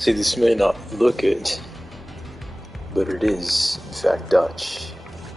See, this may not look it, but it is, in fact, Dutch.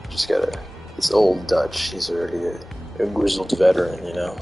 Just gotta. It's old Dutch. He's already a, a grizzled veteran, you know?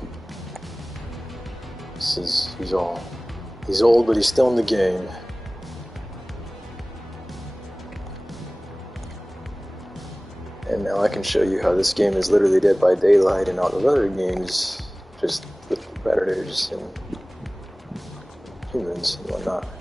This is. He's all. He's old, but he's still in the game. And now I can show you how this game is literally Dead by Daylight and all the other games, just with predators and humans and whatnot.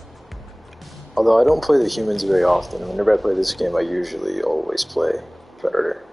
Although I don't play the humans very often. Whenever I play this game, I usually always play Predator.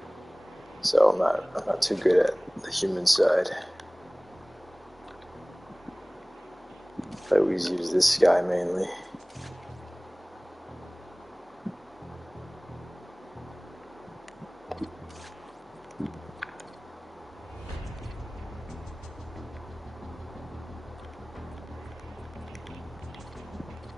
So I'm not I'm not too good at the human side. I always use this guy mainly.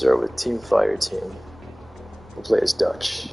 Fire. With Team Fire team. We'll play as Dutch.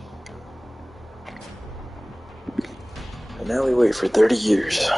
And now we wait for 30 years.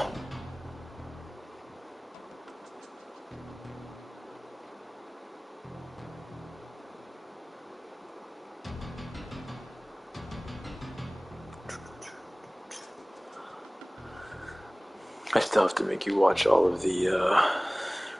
I still have to make you watch all of the uh,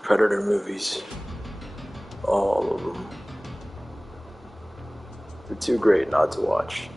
Predator movies. All of them. They're too great not to watch.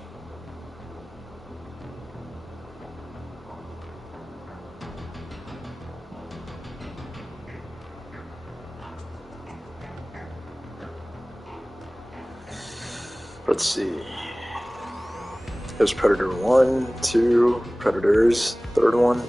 Let's see. There's Predator 1, 2, Predators, third one,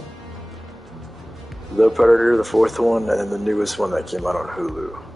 The Predator, the fourth one, and the newest one that came out on Hulu.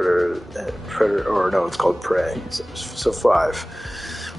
Predator, uh, Predator, or no, it's called Prey. So, so five.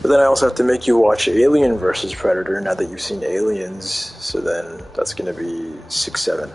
But then I also have to make you watch Alien versus Predator now that you've seen Aliens. So then that's going to be six, seven.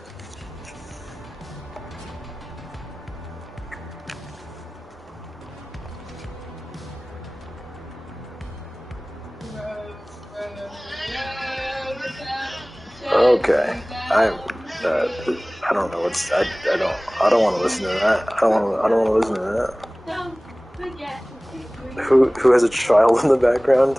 I don't. I, I don't. I don't want to listen to that. I don't want. I don't want to listen to that. Don't forget to Who who has a child in the background?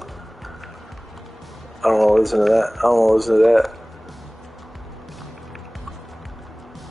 I don't want to listen to that. I don't want to listen to that.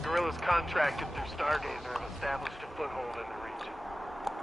Guerrillas contracted through Stargazer have established a foothold in the region.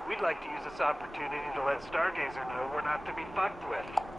We'd like to use this opportunity to let Stargazer know we're not to be fucked with.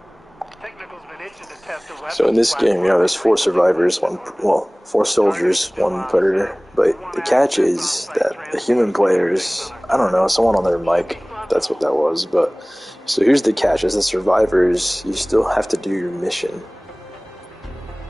Technical's been itching to test a weapon. So in this game, you know, there's four survivors, one well, four soldiers, one predator. But the catch is that the human players, I don't know, someone on their mic, that's what that was. But so here's the catch: as the survivors, you still have to do your mission.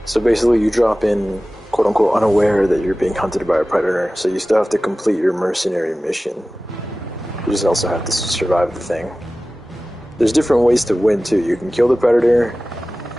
So basically, you drop in, quote unquote, unaware that you're being hunted by a predator. So you still have to complete your mercenary mission. You just also have to survive the thing. There's different ways to win too. You can kill the predator,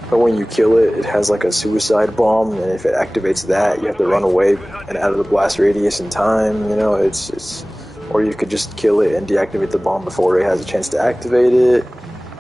but when you kill it, it has like a suicide bomb, and if it activates that, you have to run away and out of the blast radius in time. You know, it's it's. Or you could just kill it and deactivate the bomb before it has a chance to activate it.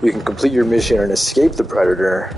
You can complete your mission and escape the predator,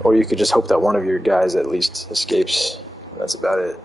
or you could just hope that one of your guys at least escapes. That's about it.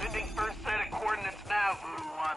Sending first set of coordinates now, Voodoo 1.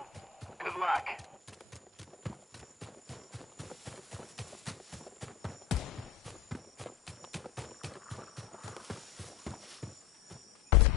Good luck.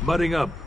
Mudding up.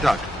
контакт.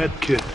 Med kit.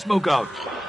Smoke out.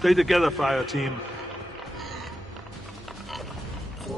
Stay together, fire team.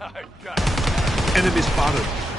I got it. Enemy spotted.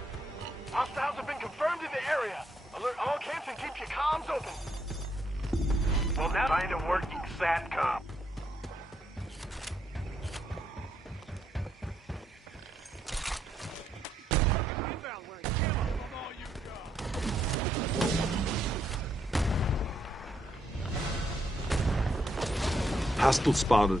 Hostile spotted.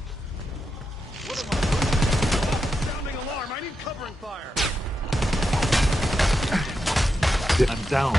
What am I? Sounding alarm. I need covering fire. I'm down.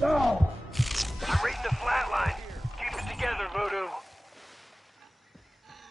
I'm reading the flatline. Keep it together, Voodoo.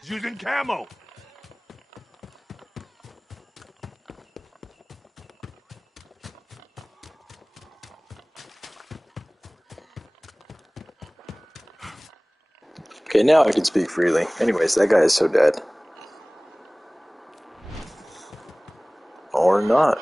Using camo. Okay, now I can speak freely. Anyways, that guy is so dead. Or not.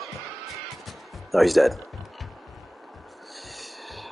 No, he's dead.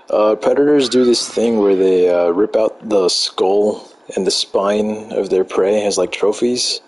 Uh, predators do this thing where they uh, rip out the skull and the spine of their prey as like trophies.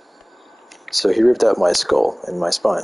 So he ripped out my skull and my spine.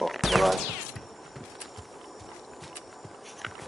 Oh, we're.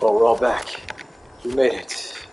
Oh, we're all back. We made it.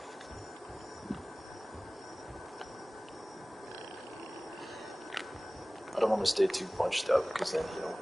I don't want to stay too bunched up because then he'll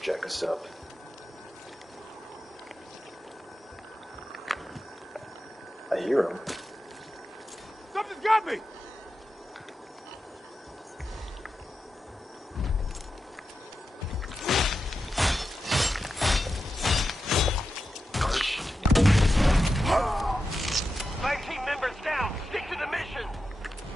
jack us up. I hear him. Something's got me.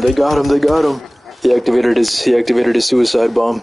They got him! They got him! He activated his. He activated his suicide bomb.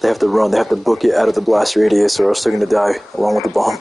They have to run. They have to book it out of the blast radius, or else they're gonna die along with the bomb.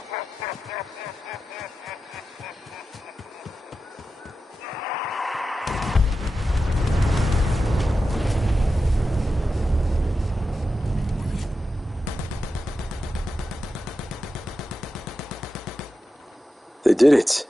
They did it.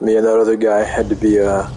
Me and that other guy had to be uh,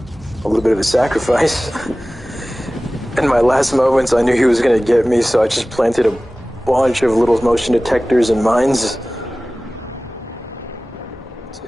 a little bit of a sacrifice. In my last moments, I knew he was going to get me, so I just planted a bunch of little motion detectors and mines.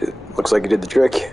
It looks like he did the trick.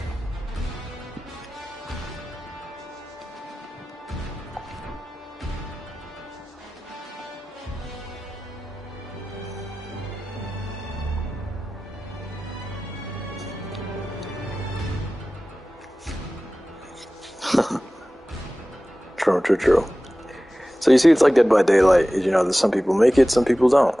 You see, it's like Dead by Daylight. You know, that some people make it, some people don't.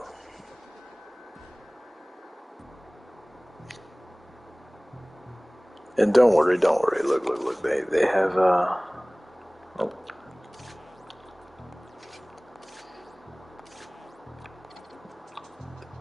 And don't worry, don't worry. Look, look, look. They they have uh. Oh.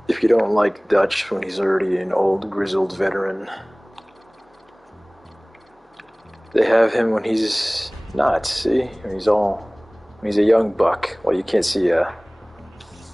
If you don't like Dutch when he's already an old grizzled veteran, they have him when he's not. See, when he's all he's a young buck. Well, you can't see. Uh,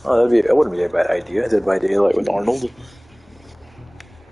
oh, that'd be that wouldn't be a bad idea. Dead by Daylight with Arnold.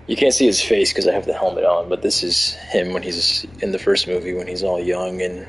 You can't see his face because I have the helmet on, but this is him when he's in the first movie when he's all young, and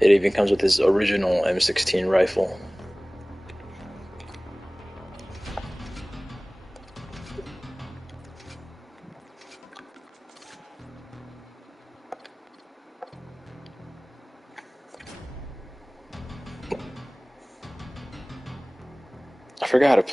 it even comes with his original M16 rifle.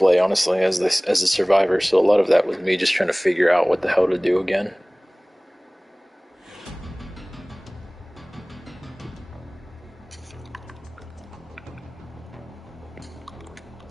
Play honestly as this as a survivor, so a lot of that was me just trying to figure out what the hell to do again.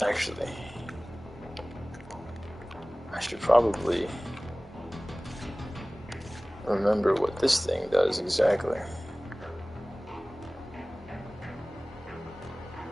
Actually, I should probably remember what this thing does exactly.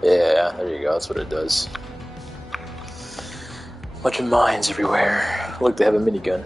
Yeah, there you go. That's what it does. Bunch of mines everywhere. Look, they have a minigun.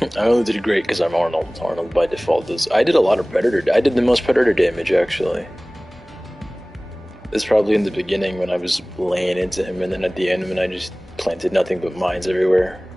I only did great because I'm Arnold. Arnold by default does. I did a lot of predator. I did the most predator damage actually. It's probably in the beginning when I was laying into him, and then at the end when I just planted nothing but mines everywhere.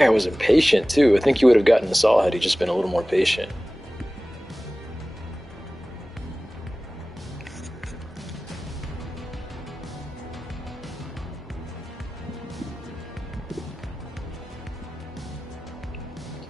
Guy was impatient too. I think he would have gotten us all had he just been a little more patient.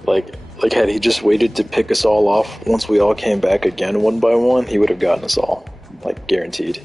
Like, like had he just waited to pick us all off once we all came back again one by one, he would have gotten us all, like guaranteed.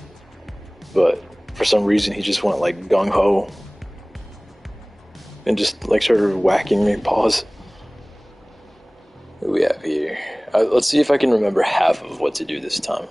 But for some reason, he just went like gung ho and just like started whacking me. Pause. Who we have here? Uh, let's see if I can remember half of what to do this time,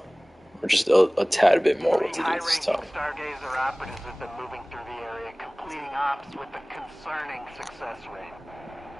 or just a, a tad bit more what to do this time. Stargazer operatives have been moving through the area, completing ops with a concerning success rate.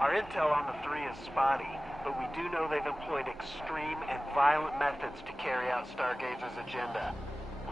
Our intel on the three is spotty, but we do know they've employed extreme and violent methods to carry out Stargazer's agenda.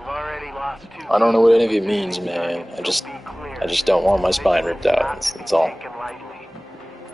We've already lost two. I don't know what any of it means, man. I just, I just don't want my spine ripped out. That's, that's all.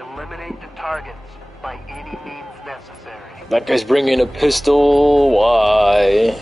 Eliminate the targets by any means necessary. That guy's bringing a pistol. Why?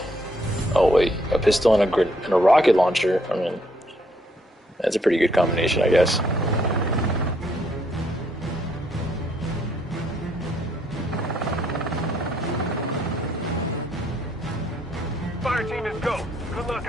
Oh wait, a pistol and a and a rocket launcher. I mean, that's a pretty good combination, I guess.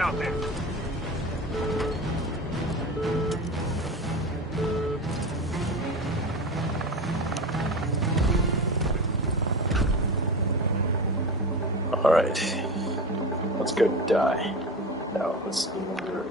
Out there. All right, let's go die. No, let's remember.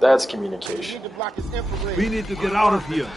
That's communication. Need to block his infrared. We need to get out of here.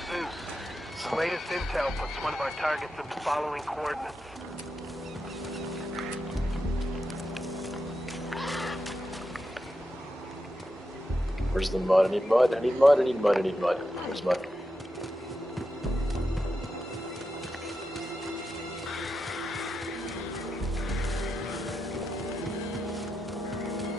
The latest intel puts one of our targets at the following coordinates. Where's the mud? I need mud. I need mud. I need mud. I need mud. Where's mud?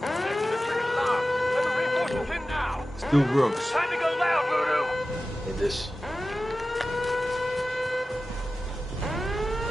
Send the reinforcements in. Still works. Time to go loud, Voodoo. Need this.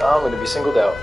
I'm gonna be singled out.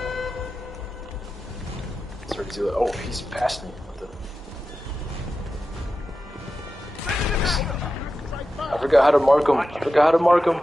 It's already. Oh, he's past me. What the? I forgot how to mark him. I forgot how to mark him.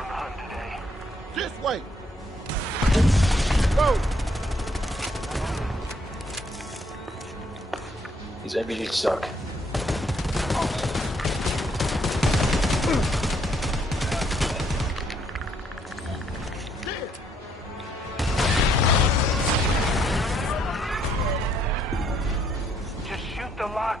The.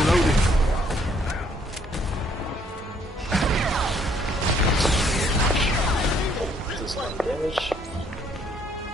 Reloading. Damage.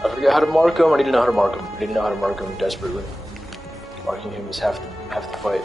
I forgot how to mark him. I need to know how to mark him. I need to know how to mark him desperately. Marking him is half the half the fight.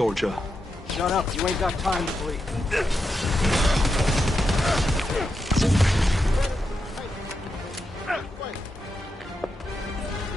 Soldier. Shut up, you ain't got time to bleed.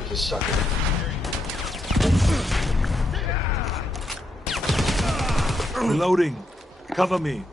He's a sucker. Reloading. Cover me.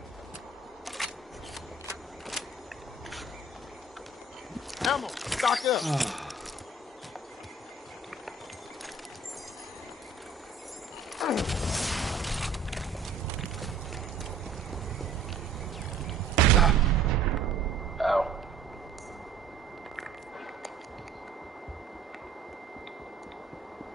Ammo. Stock up. Ah.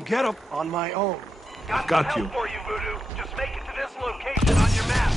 Can get him on my own. Got, Got some you. for you, Voodoo. Just make it to this location on your map.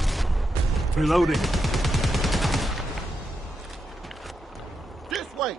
Reloading. This way.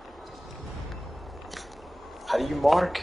How do you mark?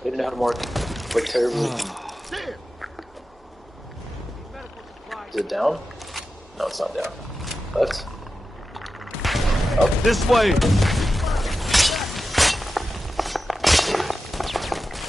I didn't know how to mark. Like terribly. Is it down? No, it's not down. Left. Oh. This way.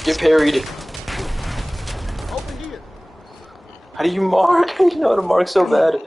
Get parried. Open here. How do you mark? I didn't know how to mark so bad.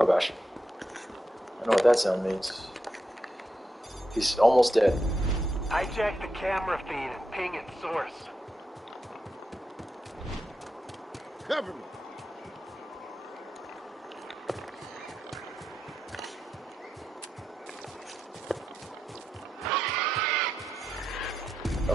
Oh gosh. I know what that sound means. He's almost dead. Hijack the camera feed and ping its source. Cover me.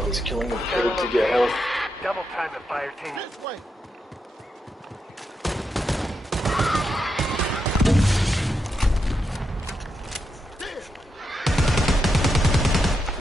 He's killing the pig to get health. Double time the fire team. This way.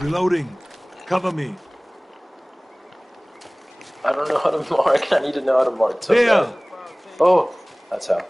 Reloading. Cover me. I don't know how to mark. I need to know how to mark. so Here. bad. Oh, that's how.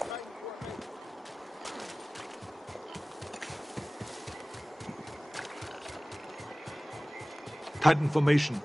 Tighten formation.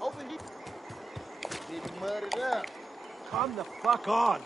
Open it. Come the fuck on.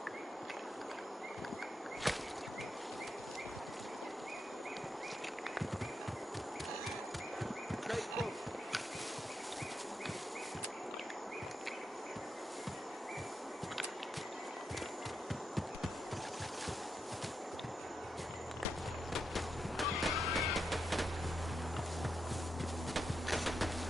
Stay close.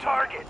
Target.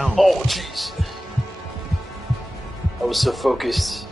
Down. Oh, jeez. I was so focused.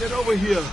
Get over here.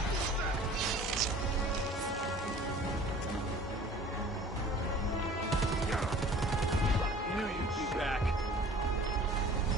Knew you'd be back.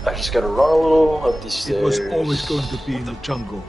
I just gotta run a little up these stairs. It was always going to be in the jungle.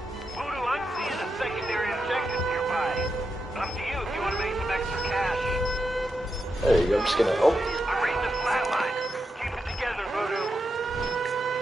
Just gonna. Oh, I'm reading the flatline. Keep it together, Voodoo.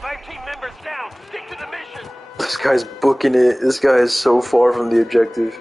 Five team members down. Stick to the mission. this guy's booking it. This guy is so far from the objective.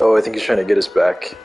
Oh, I think he's trying to get us back.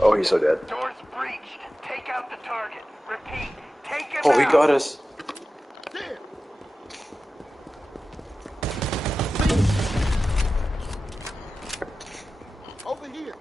Oh, he's so dead. Doors breached. Take out the target. Repeat. Take him Oh, he out. got us. There. Over here.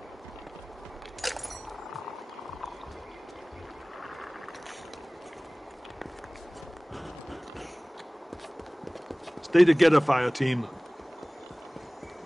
Stay together, fire team.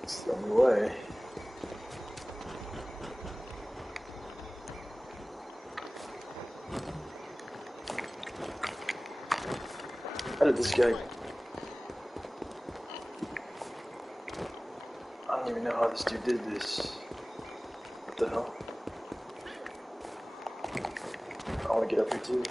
It's the only way. How did this guy? I don't even know how this dude did this. What the hell? I want to get up here too.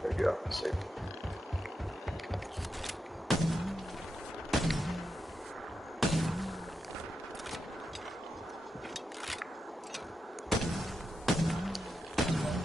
There we go. Safe.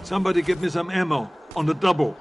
Somebody give me some ammo on the double.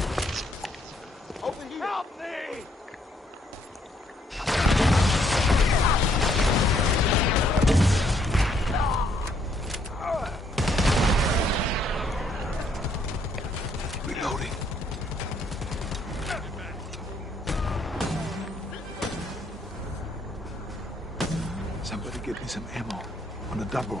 Somebody give me some ammo on the double.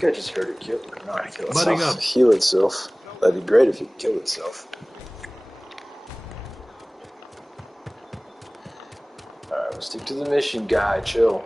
Think I just heard it kill. Not kill Budding itself. up. Heal itself. That'd be great if it killed itself. Alright, we'll stick to the mission, guy. Chill.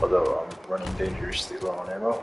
Although I'm running dangerously low on ammo.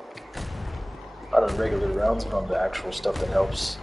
Not on regular rounds, but on the actual stuff that helps.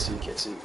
Can't see,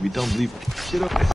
We don't leave. Get up.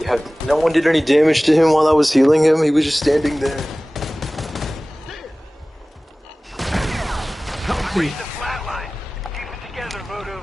Yeah, no one did any damage to him while I was healing him. He was just standing there. Help me! The flatline. Keep it together, Voodoo.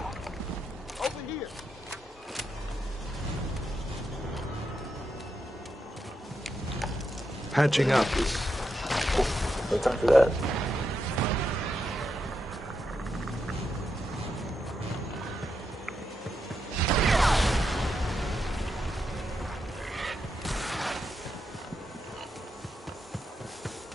Over here. Patching up. No time for that.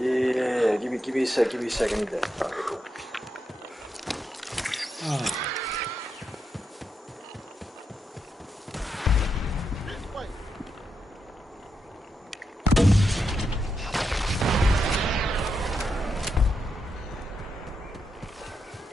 Yeah, give me, give me a sec, give me a sec. I need that. Okay, cool. This way.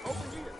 Over here.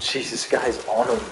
Jesus, guy's on him. Let's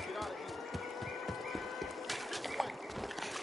get out of here. This way.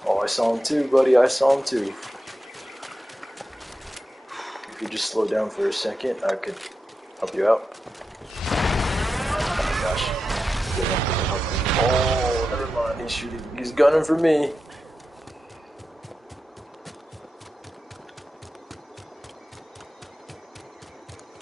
Oh, I saw him too, buddy. I saw him too. If you just slow down for a second, I could help you out. Oh my gosh. Oh, never mind. He's shooting. He's gunning for me.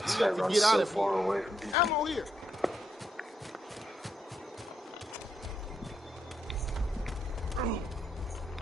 This guy runs so far away from people. Ammo here.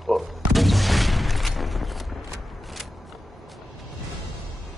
Whoa.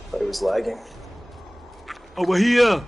Thought it was lagging. Oh, Over here! Uh,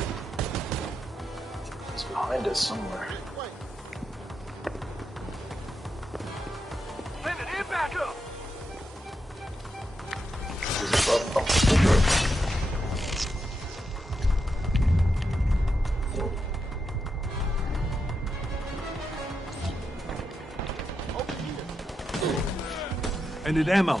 I need ammo.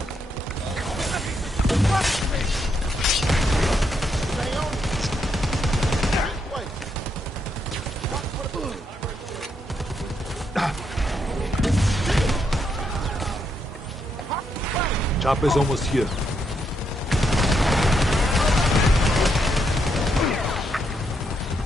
Chopper's almost here.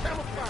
Camouflage.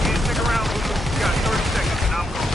Can't stick around, Voodoo. You got 30 seconds and I'm going.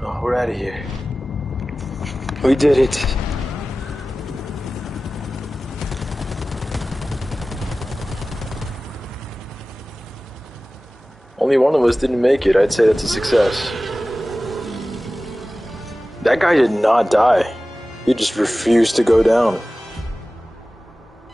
Oh, we're out of here. We did it. Only one of us didn't make it. I'd say that's a success. That guy did not die. He just refused to go down.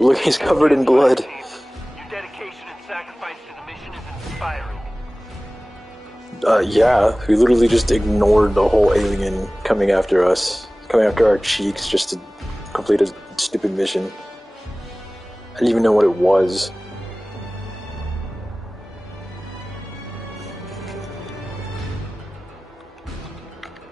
Look, he's covered in blood. Your dedication and sacrifice to the mission is inspiring. Uh, yeah, we literally just ignored the whole alien coming after us, coming after our cheeks just to complete a stupid mission. I didn't even know what it was.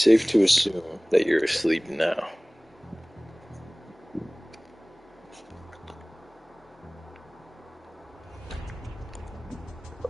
Safe to assume that you're asleep now?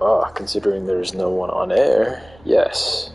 Ah, considering there's no one on air, yes.